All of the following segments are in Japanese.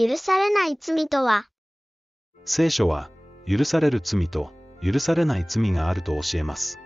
許されない罪とは、聖書は、許される罪と、許されない罪があると教えます。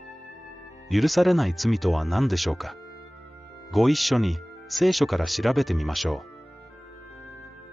許されない罪とは何でしょうか？ご一緒に、聖書から調べてみましょ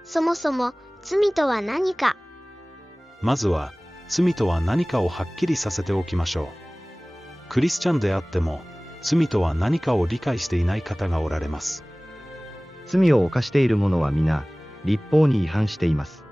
そもそも罪とは何か、う。まずは、罪とは何かをはっきりさせておきましょう。クリスチャンであっても、罪とは何かを理解していない方がおられます。罪を犯している者は皆、立法に違反しています。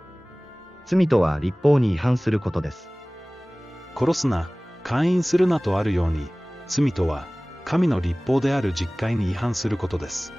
罪とは立法に違反することです。殺すな、勧誘するなとあるように、罪とは、神の立法である実戒に違反することです。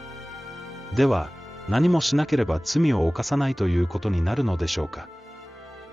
では、何もしなければ罪を犯さないということになるのでしょうか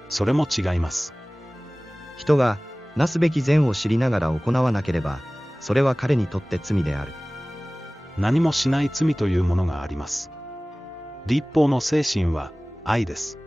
それも違います。人が、なすべき善を知りながら行わなければ、それは彼にとって罪である。何もしない罪というものがあります。立法の精神は愛です。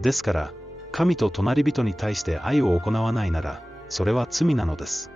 ですから、神と隣人に対して愛を行わないなら、それは罪なのです。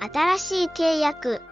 新しい契約、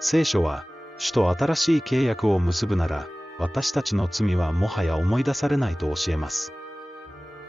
聖書は、主と新しい契約を結ぶなら、私たちの罪はもはや思い出されないと教えます。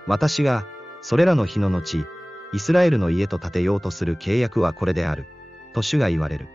私が、それらの日の後、イスラエルの家と建てようとする契約はこれである。と主が言われる。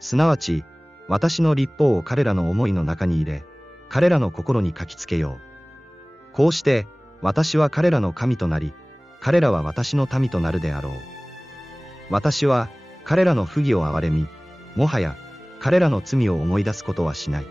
すなわち、私の立法を彼らの思いの中に入れ、彼らの心に書きつけよう。こうして、私は彼らの神となり、彼らは私の民となるであろう。私は、彼らの不義を憐れみ、もはや、彼らの罪を思い出すことはしない。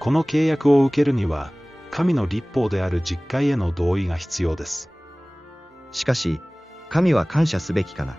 この契約を受けるには、神の立法である実戒への同意が必要です。しかし、神は感謝すべきかな。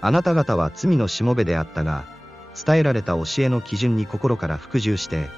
あなた方は罪のしもべであったが、伝えられた教えの基準に心から服従して、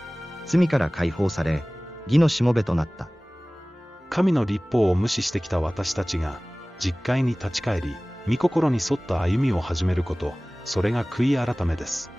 罪から解放され、義のしもべとなった。神の立法を無視してきた私たちが、実戒に立ち返り、御心に沿った歩みを始めること、それが悔い改めです。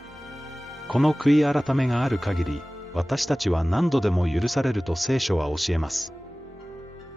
この悔い改めがある限り、私たちは何度でも許されると聖書は教えます。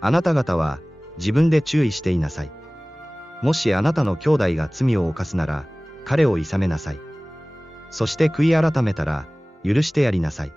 あなた方は、自分で注意していなさい。もしあなたの兄弟が罪を犯すなら、彼を諌めなさい。そして悔い改めたら、許してやりなさい。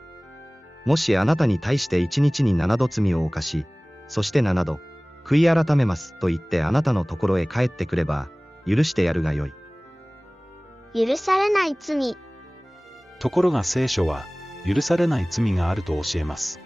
もしあなたに対して一日に七度罪を犯し、そして七度、悔い改めますと言ってあなたのところへ帰ってくれば、許してやるがよい。許されない罪、ところが聖書は、許されない罪があると教えます。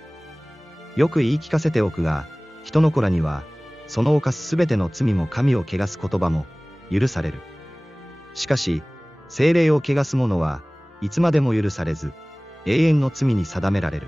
よく言い聞かせておくが、人の子らには、その犯すすべての罪も神を汚す言葉も、許される。しかし、精霊を汚す者はいつまでも許されず、永遠の罪に定められる。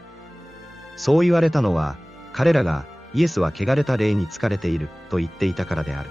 そう言われたのは、彼らがイエスは汚れた霊に疲れていると言っていたからである。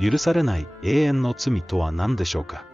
許されない永遠の罪とは何でしょうか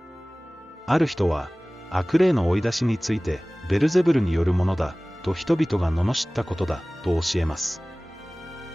ある人は、悪霊の追い出しについて、ベルゼブルによるものだ、と人々が罵ったことだ、と教えます。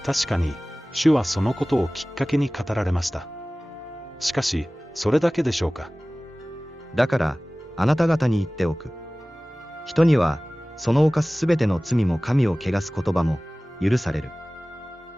確かに、主はそのことをきっかけに語られました。しかし、それだけでしょうかだから、あなた方に言っておく。人には、その犯すすべての罪も神を汚す言葉も、許される。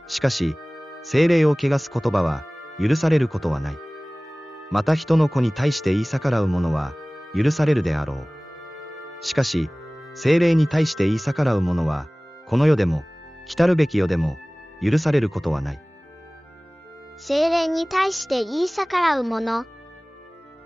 しかし、精霊を汚す言葉は、許されることはない。また人の子に対して言い逆らう者は、許されるであろう。しかし、精霊に対して言い逆らう者は、この世でも、来たるべき世でも、許されることはない。精霊に対して言い逆らう者、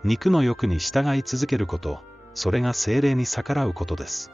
肉の欲に従い続けること、それが精霊に逆らうことです。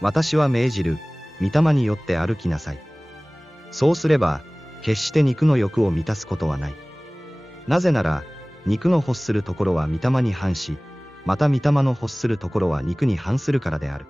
私は命じる、御霊によって歩きなさい。そうすれば、決して肉の欲を満たすことはない。なぜなら、肉の欲するところは御霊に反し、また御霊の欲するところは肉に反するからである。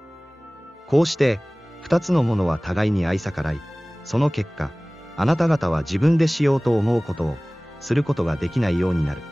こうして、二つのものは互いに愛逆らい、その結果、あなた方は自分でしようと思うことを、することができないようになる。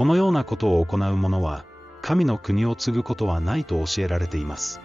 このようなことを行う者は、神の国を継ぐことはないと教えられています。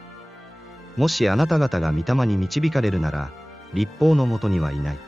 もしあなた方が御霊に導かれるなら、立法のもとにはいない。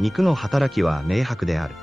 肉の働きは明白である。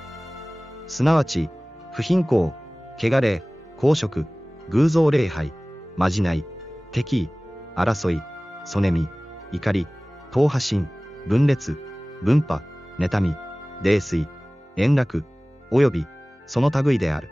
すなわち、不貧困、汚れ、公職、偶像礼拝、まじない、敵意、争い、そねみ、怒り、党派心、分裂、分派、妬み、泥酔、円楽、および、その類である。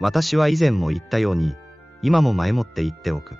私は以前も言ったように、今も前もって言っておく。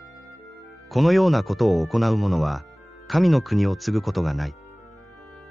このようなことを行う者は、神の国を継ぐことがない。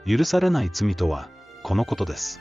許されない罪とは、このことです。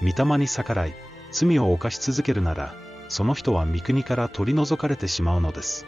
御霊に逆らい、罪を犯し続けるなら、その人は御国から取り除かれてしまうのです。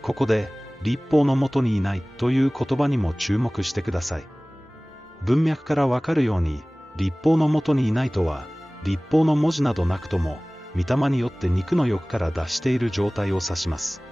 ここで、立法のもとにいないという言葉にも注目してください。文脈からわかるように、立法のもとにいないとは、立法の文字などなくとも、御霊によって肉の欲から脱している状態を指します。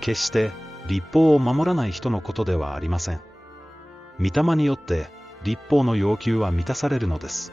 決して、立法を守らない人のことではありません。御霊によって、立法の要求は満たされるのです。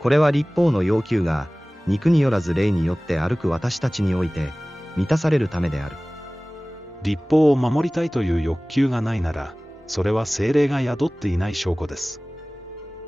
これは立法の要求が、肉によらず霊によって歩く私たちにおいて、満たされるためである。立法を守りたいという欲求がないなら、それは精霊が宿っていない証拠です。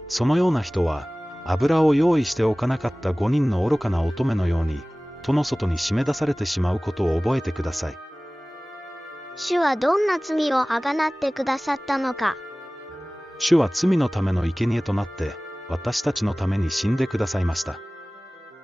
そのような人は、油を用意しておかなかった5人の愚かな乙女のように、戸の外に締め出されてしまうことを覚えてください。主はどんな罪をあがなってくださったのか？主は罪のための生贄となって、私たちのために死んでくださいました。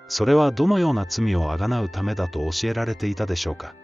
それはどのような罪をあがなうためだと教えられていたでしょうか？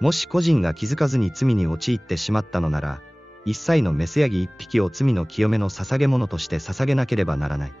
もし個人が気づかずに罪に陥ってしまったのなら、一切のメスヤギ一匹を罪の清めの捧げ物として捧げなければならない。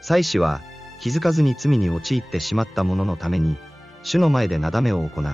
祭司は、気づかずに罪に陥ってしまった者のために、主の前でなだめを行う。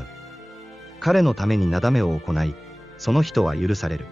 彼のためになだめを行い、その人は許される。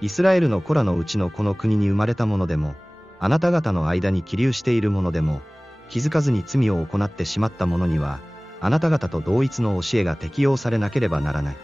イスラエルの子らのうちのこの国に生まれた者でも、あなた方の間に起立している者でも、気づかずに罪を行ってしまった者には、あなた方と同一の教えが適用されなければならない。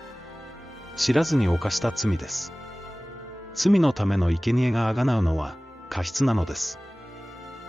知らずに犯した罪です。罪のための生贄があがなうのは過失なのです。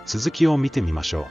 続きを見てみましょう。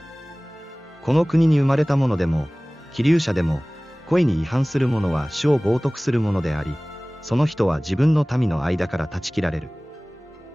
この国に生まれた者でも、気流者でも、恋に違反する者は主を冒涜する者であり、その人は自分の民の間から断ち切られる。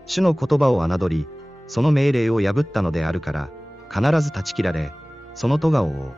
主の言葉を侮り、その命令を破ったのであるから、必ず断ち切られ、その咎を負う。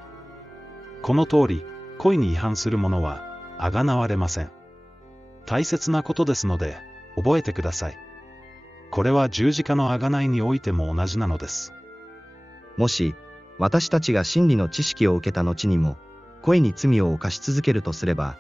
この通り、恋に違反する者は、あがなわれません。大切なことですので、覚えてください。これは十字架の贖いにおいても同じなのです。もし、私たちが真理の知識を受けた後にも、恋に罪を犯し続けるとすれば、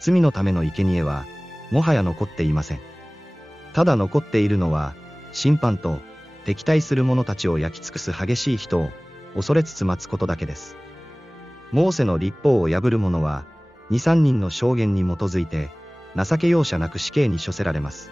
罪のための生贄は、もはや残っていません。ただ残っているのは、審判と、敵対する者たちを焼き尽くす激しい人を、恐れつつ待つことだけです。モーセの立法を破る者は、二三人の証言に基づいて、情け容赦なく死刑に処せられます。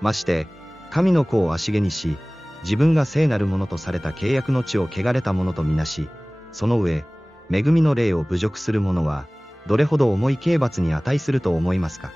まして、神の子を足毛にし、自分が聖なるものとされた契約の地を汚れたものとみなし、その上、恵みの霊を侮辱する者は、どれほど重い刑罰に値すると思いますか？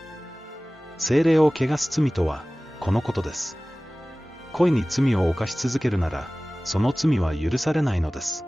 精霊を汚す罪とは、このことです。恋に罪を犯し続けるなら、その罪は許されないのです。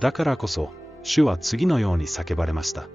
だからこそ、主は次のように叫ばれました。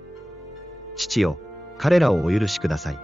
父よ、彼らをお許しください。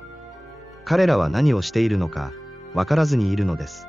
彼らは何をしているのか、わからずにいるのです。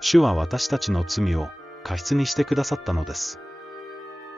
主は私たちの罪を過失にしてくださったのです。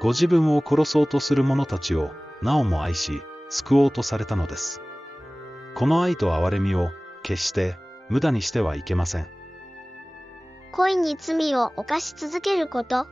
ご自分を殺そうとする者たちをなおも愛し、救おうとされたのです。この愛と憐れみを決して無駄にしてはいけません。恋に罪を犯し続けること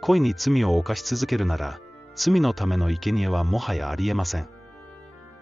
恋に罪を犯し続けるなら、罪のための生贄はもはやありえません。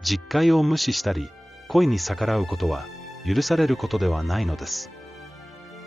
実戒を無視したり、恋に逆らうことは、許されることではないのです。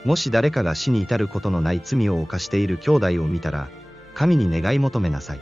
もし誰かが死に至ることのない罪を犯している兄弟を見たら、神に願い求めなさい。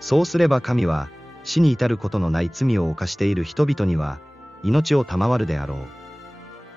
そうすれば神は、死に至ることのない罪を犯している人々には、命を賜るであろう。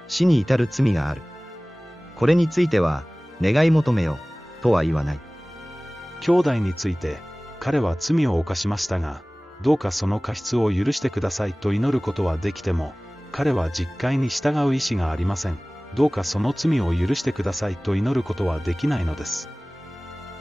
死に至る罪がある。これについては、願い求めよ、とは言わない。兄弟について、彼は罪を犯しましたが、どうかその過失を許してくださいと祈ることはできても、彼は実戒に従う意志がありません。どうかその罪を許してくださいと祈ることはできないのです。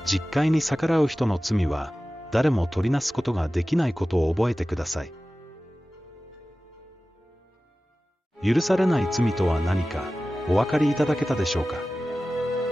実戒に逆らう人の罪は、誰も取りなすことができないことを覚えてください。許されない罪とは何か、お分かりいただけたでしょうか？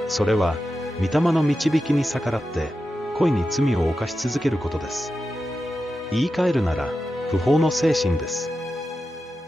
それは、御霊の導きに逆らって、恋に罪を犯し続けることです。言い換えるなら、不法の精神です。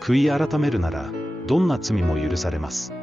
悔い改めるなら、どんな罪も許されます。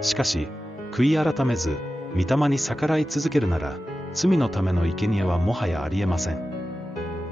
しかし、悔い改めず、御霊に逆らい続けるなら、罪のための生贄はもはやありえません。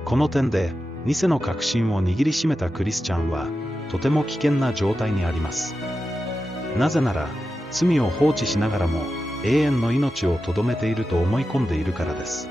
この点で、偽の確信を握りしめたクリスチャンは、とても危険な状態にあります。なぜなら、罪を放置しながらも、永遠の命をとどめていると思い込んでいるからです。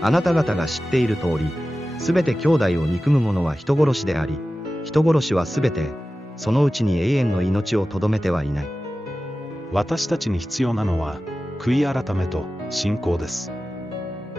あなた方が知っている通り、すべて兄弟を憎む者は人殺しであり、人殺しはすべて、そのうちに永遠の命をとどめてはいない。私たちに必要なのは、悔い改めと信仰です。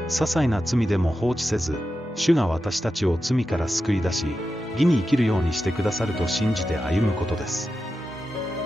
些細な罪でも放置せず、主が私たちを罪から救い出し、義に生きるようにしてくださると信じて歩むことです。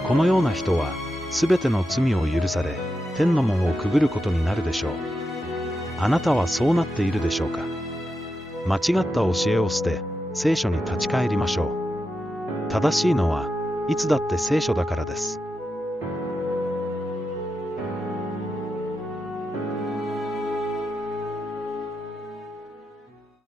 このような人は、すべての罪を許され、天の門をくぐることになるでしょう。あなたはそうなっているでしょうか間違った教えを捨て、聖書に立ち返りましょう。正しいのは、いつだって聖書だからです。